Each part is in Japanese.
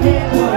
Yeah.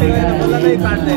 ठिकाणी